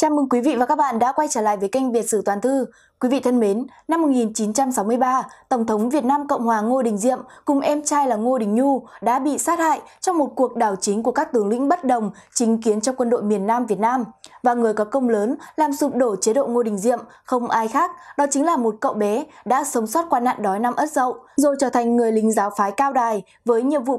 Chào mừng quý vị và các bạn đã quay trở lại với kênh Việt sử toàn thư. Quý vị thân mến, năm 1963, Tổng thống Việt Nam Cộng hòa Ngô Đình Diệm cùng em trai là Ngô Đình Nhu đã bị sát hại trong một cuộc đảo chính của các tướng lĩnh bất đồng chính kiến trong quân đội miền Nam Việt Nam. Và người có công lớn làm sụp đổ chế độ Ngô Đình Diệm không ai khác, đó chính là một cậu bé đã sống sót qua nạn đói năm Ất Dậu, rồi trở thành người lính giáo phái cao đài với nhiệm vụ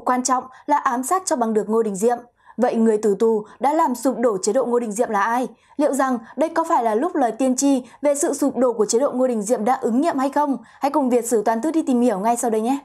quan trọng là ám sát cho bằng được Ngô Đình Diệm. Vậy người tử tù đã làm sụp đổ chế độ Ngô Đình Diệm là ai? Liệu rằng đây có phải là lúc lời tiên tri về sự sụp đổ của chế độ Ngô Đình Diệm đã ứng nghiệm hay không? Hãy cùng Việt Sử Toàn Thư đi tìm hiểu ngay sau đây nhé!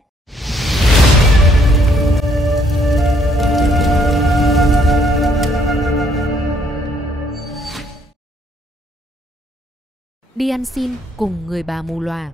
Đi ăn xin cùng người bà mù loà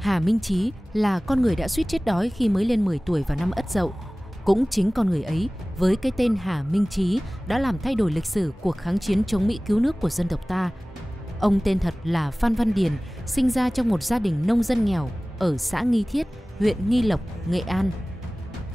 Hà Minh Chí là con người đã suýt chết đói khi mới lên 10 tuổi vào năm Ất Dậu cũng chính con người ấy, với cái tên Hà Minh Chí, đã làm thay đổi lịch sử cuộc kháng chiến chống Mỹ cứu nước của dân tộc ta. Ông tên thật là Phan Văn Điền, sinh ra trong một gia đình nông dân nghèo ở xã Nghi Thiết, huyện Nghi Lộc, Nghệ An.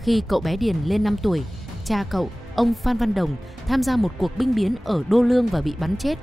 Khi cậu bé Điền lên 5 tuổi, cha cậu, ông Phan Văn Đồng, tham gia một cuộc binh biến ở Đô Lương và bị bắn chết.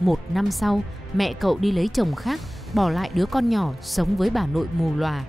Một năm sau, mẹ cậu đi lấy chồng khác, bỏ lại đứa con nhỏ sống với bà nội mù lòa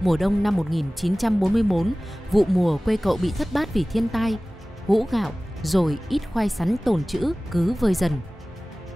Mùa đông năm 1944, vụ mùa quê cậu bị thất bát vì thiên tai, hũ gạo, rồi ít khoai sắn tồn trữ cứ vơi dần.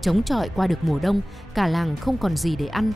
Chống chọi qua được mùa đông, cả làng không còn gì để ăn.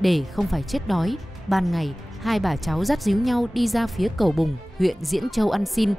Để không phải chết đói, ban ngày hai bà cháu dắt díu nhau đi ra phía cầu Bùng, huyện Diễn Châu ăn xin.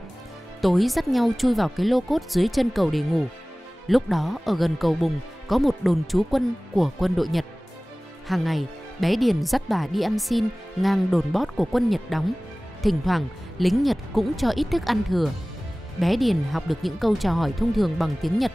Tối dắt nhau chui vào cái lô cốt dưới chân cầu để ngủ. Lúc đó ở gần cầu Bùng có một đồn trú quân của quân đội Nhật. Hàng ngày, bé Điền dắt bà đi ăn xin ngang đồn bót của quân Nhật đóng. Thỉnh thoảng, lính Nhật cũng cho ít thức ăn thừa. Bé Điền học được những câu chào hỏi thông thường bằng tiếng Nhật.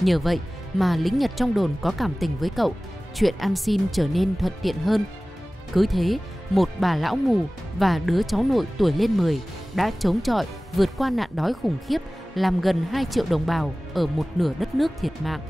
Nhờ vậy mà lính Nhật trong đồn có cảm tình với cậu, chuyện ăn xin trở nên thuận tiện hơn. Cứ thế, một bà lão mù và đứa cháu nội tuổi lên 10 đã chống chọi vượt qua nạn đói khủng khiếp làm gần 2 triệu đồng bào ở một nửa đất nước thiệt mạng.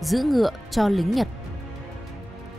Giữ ngựa cho lính Nhật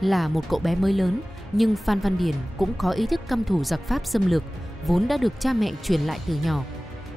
là một cậu bé mới lớn, nhưng Phan Văn Điền cũng có ý thức căm thù giặc Pháp xâm lược, vốn đã được cha mẹ truyền lại từ nhỏ.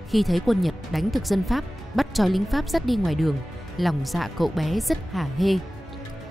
Khi thấy quân Nhật đánh thực dân Pháp, bắt trói lính Pháp dắt đi ngoài đường, lòng dạ cậu bé rất hả hê.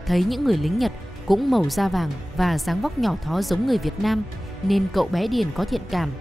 Thấy những người lính Nhật cũng màu da vàng và dáng vóc nhỏ thó giống người Việt Nam, nên cậu bé Điền có thiện cảm.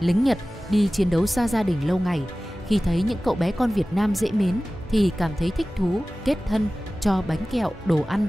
Lính Nhật đi chiến đấu xa gia đình lâu ngày, khi thấy những cậu bé con Việt Nam dễ mến thì cảm thấy thích thú, kết thân, cho bánh kẹo, đồ ăn.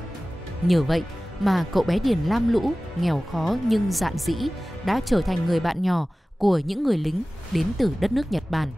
Nhờ vậy mà cậu bé Điền lam lũ, nghèo khó nhưng dạn dĩ đã trở thành người bạn nhỏ của những người lính đến từ đất nước Nhật Bản.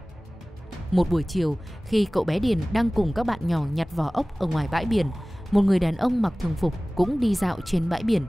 Một buổi chiều, khi cậu bé Điền đang cùng các bạn nhỏ nhặt vỏ ốc ở ngoài bãi biển, một người đàn ông mặc thường phục cũng đi dạo trên bãi biển.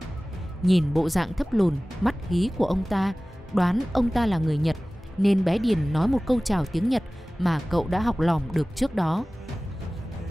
Nhìn bộ dạng thấp lùn, mắt hí của ông ta, đoán ông ta là người Nhật, nên bé Điền nói một câu chào tiếng Nhật mà cậu đã học lỏm được trước đó.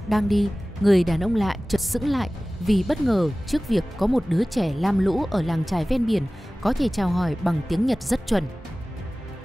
Đang đi, người đàn ông lạ chợt sững lại vì bất ngờ trước việc có một đứa trẻ lam lũ ở làng trài ven biển có thể chào hỏi bằng tiếng Nhật rất chuẩn.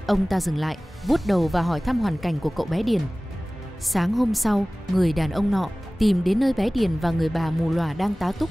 Ông ta dừng lại, vuốt đầu và hỏi thăm hoàn cảnh của cậu bé Điền. Sáng hôm sau, người đàn ông nọ tìm đến nơi bé Điền và người bà mù lòa đang tá túc.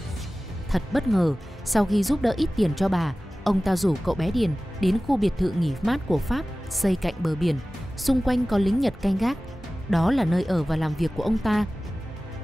Thật bất ngờ, sau khi giúp đỡ ít tiền cho bà, ông ta rủ cậu bé Điền đến khu biệt thự nghỉ mát của Pháp xây cạnh bờ biển, xung quanh có lính Nhật canh gác. Đó là nơi ở và làm việc của ông ta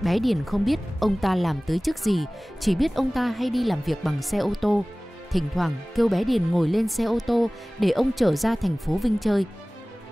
Bé Điền không biết ông ta làm tới chức gì, chỉ biết ông ta hay đi làm việc bằng xe ô tô. Thỉnh thoảng kêu bé Điền ngồi lên xe ô tô để ông trở ra thành phố Vinh chơi.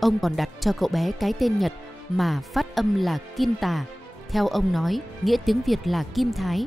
Ông còn đặt cho cậu bé cái tên Nhật mà phát âm là Kim Tà. Theo ông nói, nghĩa tiếng Việt là Kim Thái.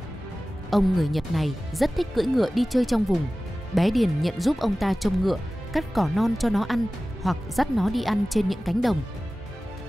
Ông người Nhật này rất thích cưỡi ngựa đi chơi trong vùng. Bé Điền nhận giúp ông ta trông ngựa, cắt cỏ non cho nó ăn hoặc dắt nó đi ăn trên những cánh đồng.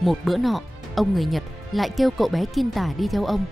Một bữa nọ, ông người Nhật lại kêu cậu bé Kinta Tả đi theo ông.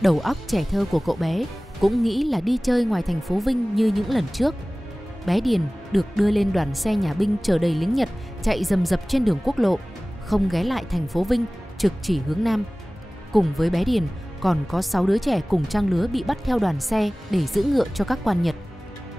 Đầu óc trẻ thơ của cậu bé cũng nghĩ là đi chơi ngoài thành phố Vinh như những lần trước. Bé Điền được đưa lên đoàn xe nhà binh chở đầy lính Nhật chạy rầm rập trên đường quốc lộ, không ghé lại thành phố Vinh, trực chỉ hướng Nam. Cùng với bé Điền còn có 6 đứa trẻ cùng trang lứa bị bắt theo đoàn xe để giữ ngựa cho các quan Nhật.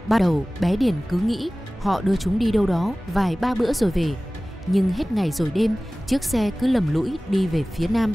Ban đầu bé Điền cứ nghĩ họ đưa chúng đi đâu đó vài ba bữa rồi về nhưng hết ngày rồi đêm, chiếc xe cứ lầm lũi đi về phía nam.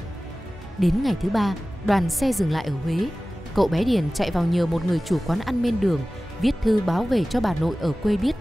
Đến ngày thứ ba, đoàn xe dừng lại ở Huế. Cậu bé Điền chạy vào nhờ một người chủ quán ăn bên đường, viết thư báo về cho bà nội ở quê biết.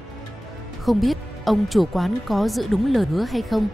Không biết ông chủ quán có giữ đúng lời hứa hay không,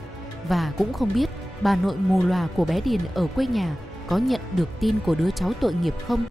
và cũng không biết bà nội mù lòa của bé Điền ở quê nhà có nhận được tin của đứa cháu tội nghiệp không?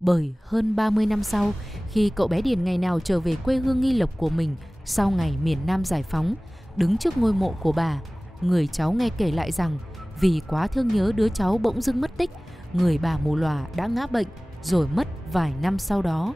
Bởi hơn 30 năm sau, khi cậu bé Điền ngày nào trở về quê hương nghi lộc của mình sau ngày miền Nam giải phóng, đứng trước ngôi mộ của bà, người cháu nghe kể lại rằng vì quá thương nhớ đứa cháu bỗng dưng mất tích, người bà mù lòa đã ngã bệnh rồi mất vài năm sau đó.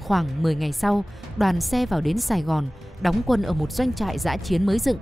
Khoảng 10 ngày sau, đoàn xe vào đến Sài Gòn, đóng quân ở một doanh trại giã chiến mới dựng.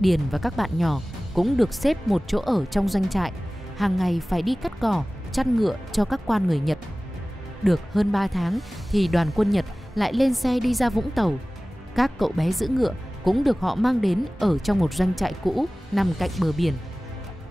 Điền và các bạn nhỏ cũng được xếp một chỗ ở trong doanh trại, hàng ngày phải đi cắt cỏ, chăn ngựa cho các quan người Nhật. Được hơn 3 tháng thì đoàn quân Nhật lại lên xe đi ra Vũng Tàu. Các cậu bé giữ ngựa cũng được họ mang đến ở trong một doanh trại cũ nằm cạnh bờ biển.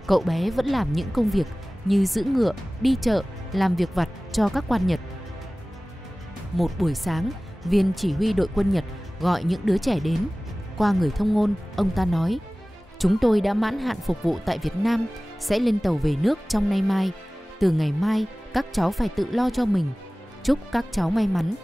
Cậu bé vẫn làm những công việc như giữ ngựa, đi chợ, làm việc vặt cho các quan Nhật. Một buổi sáng, viên chỉ huy đội quân Nhật gọi những đứa trẻ đến. Qua người thông ngôn, ông ta nói, chúng tôi đã mãn hạn phục vụ tại Việt Nam, sẽ lên tàu về nước trong nay mai. Từ ngày mai, các cháu phải tự lo cho mình. Chúc các cháu may mắn.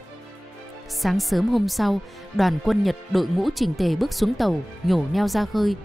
Sáng sớm hôm sau, đoàn quân Nhật đội ngũ chỉnh tề bước xuống tàu, nhổ neo ra khơi.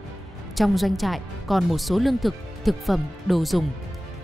Trong doanh trại còn một số lương thực, thực phẩm, đồ dùng.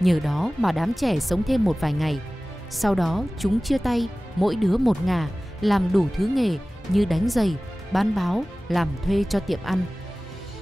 Nhờ đó mà đám trẻ sống thêm một vài ngày. Sau đó chúng chia tay, mỗi đứa một ngả, làm đủ thứ nghề như đánh giày, bán báo, làm thuê cho tiệm ăn.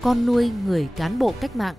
Con nuôi người cán bộ cách mạng.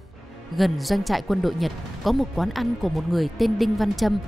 Gần doanh trại quân đội Nhật có một quán ăn của một người tên Đinh Văn Trâm.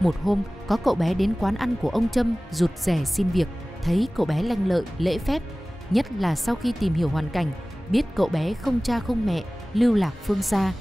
Một hôm có cậu bé đến quán ăn của ông Trâm rụt rẻ xin việc, thấy cậu bé lanh lợi, lễ phép. Nhất là sau khi tìm hiểu hoàn cảnh, biết cậu bé không cha không mẹ, lưu lạc phương xa.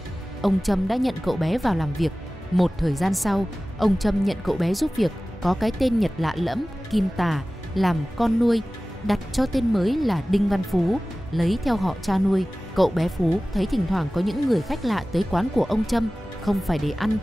Ông Trâm đã nhận cậu bé vào làm việc. Một thời gian sau, ông Trâm nhận cậu bé giúp việc có cái tên Nhật lạ lẫm, Kim Tà, làm con nuôi, đặt cho tên mới là Đinh Văn Phú, lấy theo họ cha nuôi. Cậu bé Phú thấy thỉnh thoảng có những người khách lạ tới quán của ông Trâm, không phải để ăn,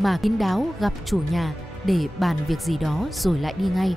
mà kín đáo gặp chủ nhà để bàn việc gì đó rồi lại đi ngay.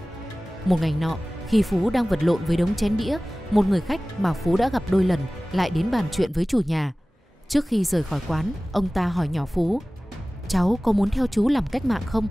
Một ngày nọ, khi Phú đang vật lộn với đống chén đĩa, một người khách mà Phú đã gặp đôi lần lại đến bàn chuyện với chủ nhà. Trước khi rời khỏi quán, ông ta hỏi nhỏ Phú, cháu có muốn theo chú làm cách mạng không?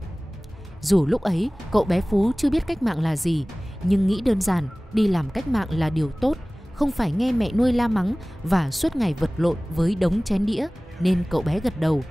Dù lúc ấy cậu bé Phú chưa biết cách mạng là gì, nhưng nghĩ đơn giản đi làm cách mạng là điều tốt, không phải nghe mẹ nuôi la mắng và suốt ngày vật lộn với đống chén đĩa nên cậu bé gật đầu.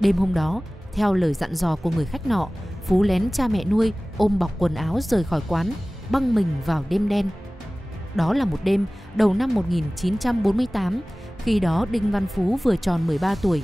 Đêm hôm đó, theo lời dặn dò của người khách nọ, Phú lén cha mẹ nuôi ôm bọc quần áo rời khỏi quán, băng mình vào đêm đen. Đó là một đêm đầu năm 1948, khi đó Đinh Văn Phú vừa tròn 13 tuổi.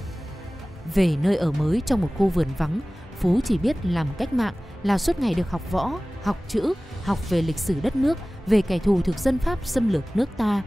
Về nơi ở mới trong một khu vườn vắng, Phú chỉ biết làm cách mạng là suốt ngày được học võ, học chữ, học về lịch sử đất nước, về kẻ thù thực dân Pháp xâm lược nước ta.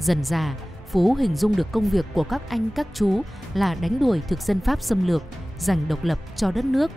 Dần già, Phú hình dung được công việc của các anh các chú là đánh đuổi thực dân Pháp xâm lược, giành độc lập cho đất nước.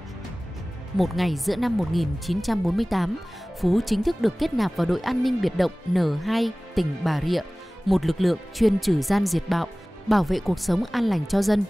Một ngày giữa năm 1948, Phú chính thức được kết nạp vào đội an ninh biệt động N2 tỉnh Bà Rịa, một lực lượng chuyên trừ gian diệt bạo, bảo vệ cuộc sống an lành cho dân.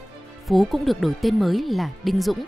Phú cũng được đổi tên mới là Đinh Dũng.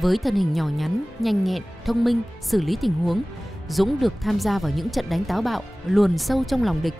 Với thân hình nhỏ nhắn, nhanh nhẹn, thông minh, xử lý tình huống, Dũng được tham gia vào những trận đánh táo bạo, luồn sâu trong lòng địch.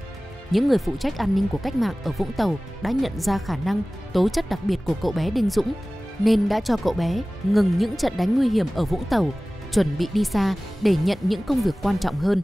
Những người phụ trách an ninh của cách mạng ở Vũng Tàu đã nhận ra khả năng, tố chất đặc biệt của cậu bé Đinh Dũng, nên đã cho cậu bé ngừng những trận đánh nguy hiểm ở Vũng Tàu, chuẩn bị đi xa để nhận những công việc quan trọng hơn.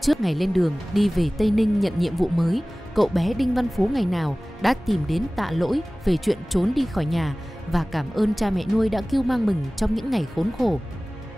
Trước ngày lên đường đi về Tây Ninh nhận nhiệm vụ mới, cậu bé Đinh Văn Phú ngày nào đã tìm đến tạ lỗi về chuyện trốn đi khỏi nhà và cảm ơn cha mẹ nuôi đã cứu mang mình trong những ngày khốn khổ.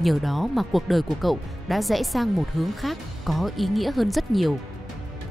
Nhờ đó mà cuộc đời của cậu đã rẽ sang một hướng khác có ý nghĩa hơn rất nhiều.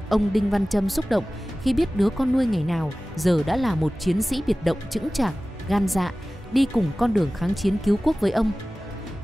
Ông Đinh Văn Trâm xúc động khi biết đứa con nuôi ngày nào giờ đã là một chiến sĩ biệt động chững chạc, gan dạ, đi cùng con đường kháng chiến cứu quốc với ông.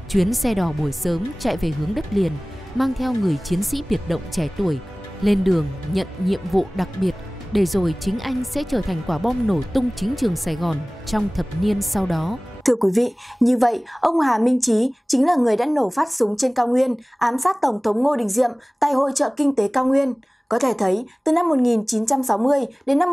Chuyến xe đò buổi sớm chạy về hướng đất liền, mang theo người chiến sĩ biệt động trẻ tuổi, lên đường nhận nhiệm vụ đặc biệt để rồi chính anh sẽ trở thành quả bom nổ tung chính trường Sài Gòn trong thập niên sau đó. Thưa quý vị, như vậy, ông Hà Minh Chí chính là người đã nổ phát súng trên cao nguyên, ám sát Tổng thống Ngô Đình Diệm tại hội trợ kinh tế cao nguyên. Có thể thấy, từ năm 1960 đến năm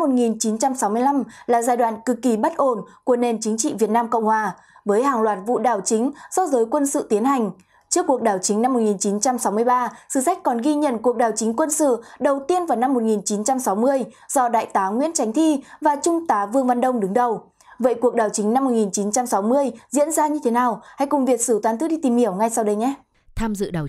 1965 là giai đoạn cực kỳ bất ổn của nền chính trị Việt Nam Cộng Hòa, với hàng loạt vụ đảo chính do giới quân sự tiến hành. Trước cuộc đảo chính năm 1963, sử sách còn ghi nhận cuộc đảo chính quân sự đầu tiên vào năm 1960 do Đại tá Nguyễn Chánh Thi và Trung tá Vương Văn Đông đứng đầu. Vậy cuộc đảo chính năm 1960 diễn ra như thế nào? Hãy cùng Việt Sử Toàn Thư đi tìm hiểu ngay sau đây nhé! Tham dự đảo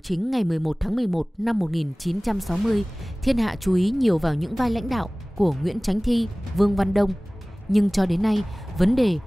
chính ngày 11 tháng 11 năm 1960, thiên hạ chú ý nhiều vào những vai lãnh đạo của Nguyễn Chánh Thi, Vương Văn Đông. Nhưng cho đến nay, vấn đề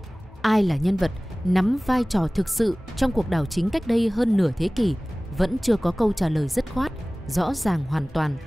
ai là nhân vật nắm vai trò thực sự trong cuộc đảo chính cách đây hơn nửa thế kỷ vẫn chưa có câu trả lời dứt khoát, rõ ràng hoàn toàn.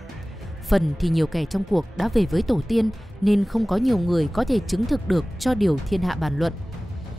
Phần thì nhiều kẻ trong cuộc đã về với tổ tiên nên không có nhiều người có thể chứng thực được cho điều thiên hạ bàn luận.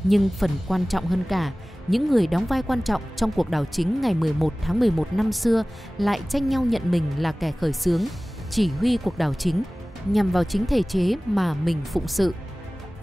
Nhưng phần quan trọng hơn cả, những người đóng vai quan trọng trong cuộc đảo chính ngày 11 tháng 11 năm xưa lại tranh nhau nhận mình là kẻ khởi xướng, chỉ huy cuộc đảo chính nhằm vào chính thể chế mà mình phụng sự.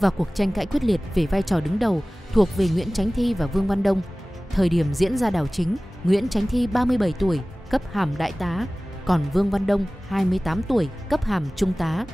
Và cuộc tranh cãi quyết liệt về vai trò đứng đầu thuộc về Nguyễn Chánh Thi và Vương Văn Đông. Thời điểm diễn ra đảo chính, Nguyễn Chánh Thi 37 tuổi, cấp hàm đại tá, còn Vương Văn Đông 28 tuổi, cấp hàm trung tá.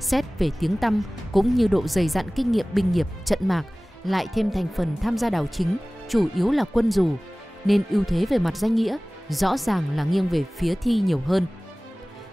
Xét về tiếng tăm cũng như độ dày dặn kinh nghiệm binh nghiệp trận mạc lại thêm thành phần tham gia đảo chính chủ yếu là quân dù nên ưu thế về mặt danh nghĩa rõ ràng là nghiêng về phía Thi nhiều hơn.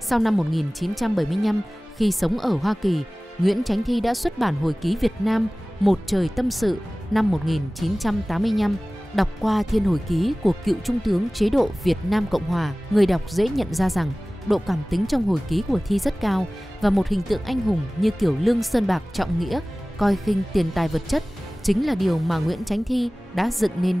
Sau năm 1975, khi sống ở Hoa Kỳ, Nguyễn Chánh Thi đã xuất bản hồi ký Việt Nam Một trời tâm sự năm 1985 đọc qua thiên hồi ký của cựu trung tướng chế độ Việt Nam Cộng Hòa, người đọc dễ nhận ra rằng độ cảm tính trong hồi ký của Thi rất cao và một hình tượng anh hùng như kiểu Lương Sơn Bạc trọng nghĩa, coi khinh tiền tài vật chất chính là điều mà Nguyễn Chánh Thi đã dựng nên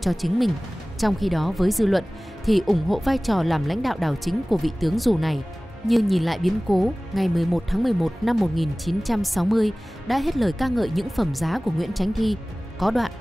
cho chính mình. Trong khi đó với dư luận thì ủng hộ vai trò làm lãnh đạo đảo chính của vị tướng dù này. Như nhìn lại biến cố, ngày 11 tháng 11 năm 1960 đã hết lời ca ngợi những phẩm giá của Nguyễn Chánh Thi. Có đoạn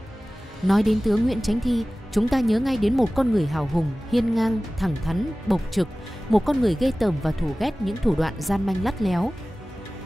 Nói đến tướng Nguyễn Chánh Thi, chúng ta nhớ ngay đến một con người hào hùng, hiên ngang, thẳng thắn, bộc trực, một con người ghê tởm và thủ ghét những thủ đoạn gian manh lắt léo.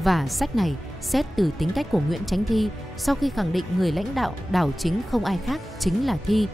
Và sách này xét từ tính cách của Nguyễn Chánh Thi sau khi khẳng định người lãnh đạo đảo chính không ai khác chính là Thi.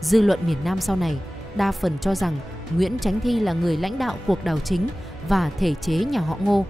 Dư luận miền Nam sau này đa phần cho rằng Nguyễn Chánh Thi là người lãnh đạo cuộc đảo chính và thể chế nhà họ Ngô.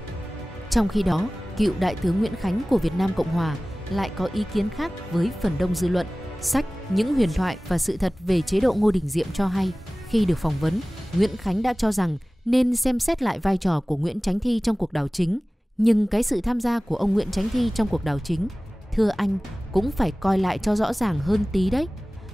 Trong khi đó, cựu đại tướng Nguyễn Khánh của Việt Nam Cộng Hòa lại có ý kiến khác với phần đông dư luận Sách Những huyền thoại và sự thật về chế độ Ngô Đình Diệm cho hay, khi được phỏng vấn, Nguyễn Khánh đã cho rằng nên xem xét lại vai trò của Nguyễn Chánh Thi trong cuộc đảo chính. Nhưng cái sự tham gia của ông Nguyễn Chánh Thi trong cuộc đảo chính, thưa anh, cũng phải coi lại cho rõ ràng hơn tí đấy.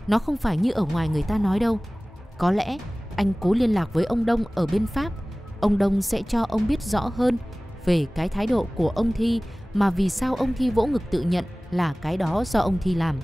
Nó không phải như ở ngoài người ta nói đâu. Có lẽ anh cố liên lạc với ông Đông ở bên Pháp, ông Đông sẽ cho ông biết rõ hơn về cái thái độ của ông Thi mà vì sao ông Thi vỗ ngực tự nhận là cái đó do ông Thi làm.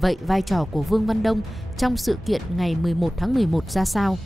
Vậy vai trò của Vương Văn Đông trong sự kiện ngày 11 tháng 11 ra sao?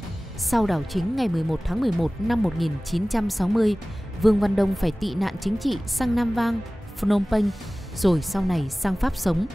Sau đảo chính ngày 11 tháng 11 năm 1960, Vương Văn Đông phải tị nạn chính trị sang Nam Vang, Phnom Penh, rồi sau này sang Pháp sống.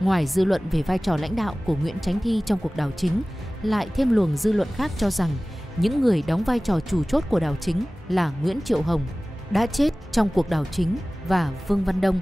Ngoài dư luận về vai trò lãnh đạo của Nguyễn Chánh Thi trong cuộc đảo chính, lại thêm luồng dư luận khác cho rằng những người đóng vai trò chủ chốt của đảo chính là Nguyễn Triệu Hồng đã chết trong cuộc đảo chính và Vương Văn Đông.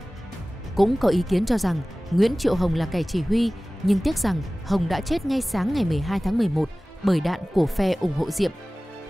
Cũng có ý kiến cho rằng Nguyễn Triệu Hồng là kẻ chỉ huy, nhưng tiếc rằng Hồng đã chết ngay sáng ngày 12 tháng 11 bởi đạn của phe ủng hộ Diệm.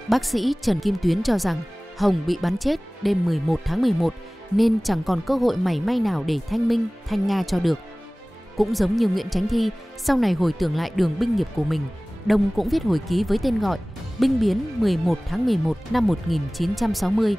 Bác sĩ Trần Kim Tuyến cho rằng Hồng bị bắn chết đêm 11 tháng 11 nên chẳng còn cơ hội mảy may nào để thanh minh, thanh nga cho được. Cũng giống như Nguyễn tránh Thi, sau này hồi tưởng lại đường binh nghiệp của mình, Đông cũng viết hồi ký với tên gọi Binh biến 11 tháng 11 năm 1960.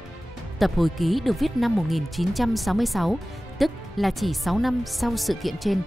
Tập hồi ký được viết năm 1966 tức là chỉ 6 năm sau sự kiện trên.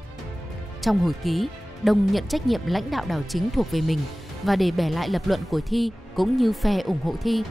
Trong hồi ký, Đông nhận trách nhiệm lãnh đạo đảo chính thuộc về mình và để bẻ lại lập luận của Thi cũng như phe ủng hộ Thi,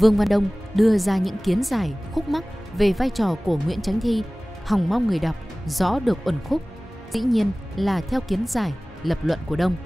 Vương Văn Đông đưa ra những kiến giải, khúc mắc về vai trò của Nguyễn Chánh Thi, hòng mong người đọc rõ được uẩn khúc, dĩ nhiên là theo kiến giải, lập luận của Đông.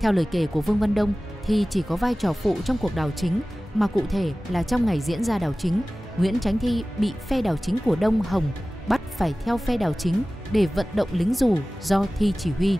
Theo lời kể của Vương Văn Đông thì chỉ có vai trò phụ trong cuộc đảo chính mà cụ thể là trong ngày diễn ra đảo chính, Nguyễn Chánh Thi bị phe đảo chính của Đông Hồng bắt phải theo phe đảo chính để vận động lính dù do Thi chỉ huy.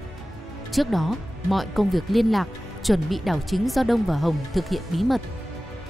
Trước đó, mọi công việc liên lạc, chuẩn bị đảo chính do Đông và Hồng thực hiện bí mật.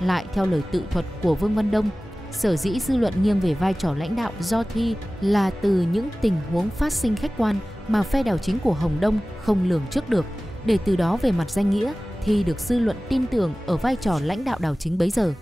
Lại theo lời tự thuật của Vương Văn Đông, sở dĩ dư luận nghiêng về vai trò lãnh đạo do Thi là từ những tình huống phát sinh khách quan mà phe đảo chính của Hồng Đông không lường trước được, để từ đó về mặt danh nghĩa Thi được dư luận tin tưởng ở vai trò lãnh đạo đảo chính bấy giờ.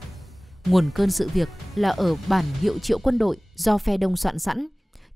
Nguồn cơn sự việc là ở bản hiệu triệu quân đội do phe Đông soạn sẵn.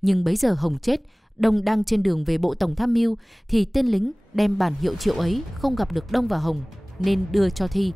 Nhưng bấy giờ Hồng chết, Đông đang trên đường về bộ tổng tham mưu thì tên lính đem bản hiệu triệu ấy không gặp được Đông và Hồng nên đưa cho Thi.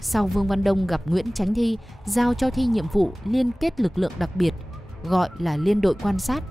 Sau Vương Văn Đông gặp Nguyễn Chánh Thi, giao cho Thi nhiệm vụ liên kết lực lượng đặc biệt, gọi là liên đội quan sát,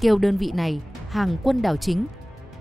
kêu đơn vị này hàng quân đảo chính.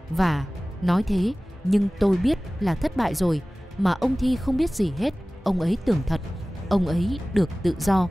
Và nói thế, nhưng tôi biết là thất bại rồi, mà ông Thi không biết gì hết, ông ấy tưởng thật ông ấy được tự do.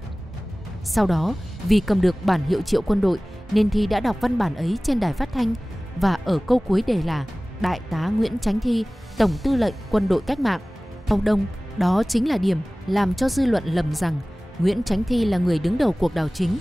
Sau đó, vì cầm được bản hiệu triệu quân đội nên Thi đã đọc văn bản ấy trên đài phát thanh và ở câu cuối đề là Đại tá Nguyễn Chánh Thi, Tổng tư lệnh quân đội cách mạng. Ông Đông, đó chính là điểm làm cho dư luận lầm rằng Nguyễn Chánh Thi là người đứng đầu cuộc đảo chính.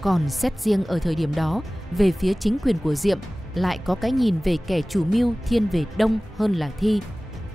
Còn xét riêng ở thời điểm đó, về phía chính quyền của Diệm lại có cái nhìn về kẻ chủ mưu thiên về Đông hơn là Thi.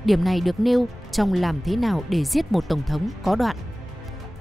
Điểm này được nêu trong làm thế nào để giết một tổng thống có đoạn.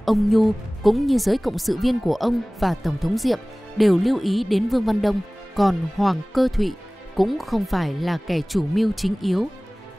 Ông Nhu cũng như giới cộng sự viên của ông và Tổng thống Diệm đều lưu ý đến Vương Văn Đông, còn Hoàng Cơ Thụy cũng không phải là kẻ chủ mưu chính yếu.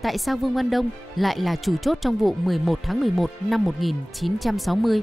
Tại sao Vương Văn Đông lại là chủ chốt trong vụ 11 tháng 11 năm 1960?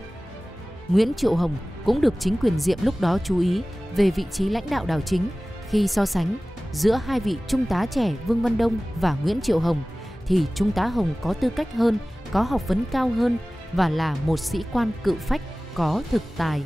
Nguyễn Triệu Hồng cũng được chính quyền Diệm lúc đó chú ý về vị trí lãnh đạo đảo chính khi so sánh giữa hai vị trung tá trẻ Vương Văn Đông và Nguyễn Triệu Hồng thì trung tá Hồng có tư cách hơn, có học vấn cao hơn và là một sĩ quan cự phách có thực tài.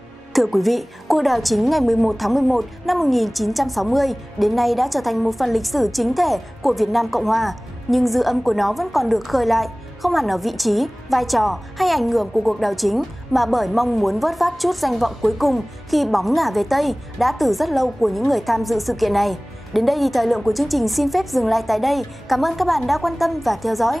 Thưa quý vị, cuộc đảo chính ngày 11 tháng 11 năm 1960 đến nay đã trở thành một phần lịch sử chính thể của Việt Nam Cộng Hòa, nhưng dư âm của nó vẫn còn được khơi lại, không hẳn ở vị trí, vai trò hay ảnh hưởng của cuộc đảo chính mà bởi mong muốn vớt vát chút danh vọng cuối cùng khi bóng ngả về Tây đã từ rất lâu của những người tham dự sự kiện này. Đến đây thì thời lượng của chương trình xin phép dừng lại tại đây. Cảm ơn các bạn đã quan tâm và theo dõi.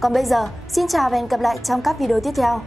Còn bây giờ, xin chào và hẹn gặp lại trong các video tiếp theo.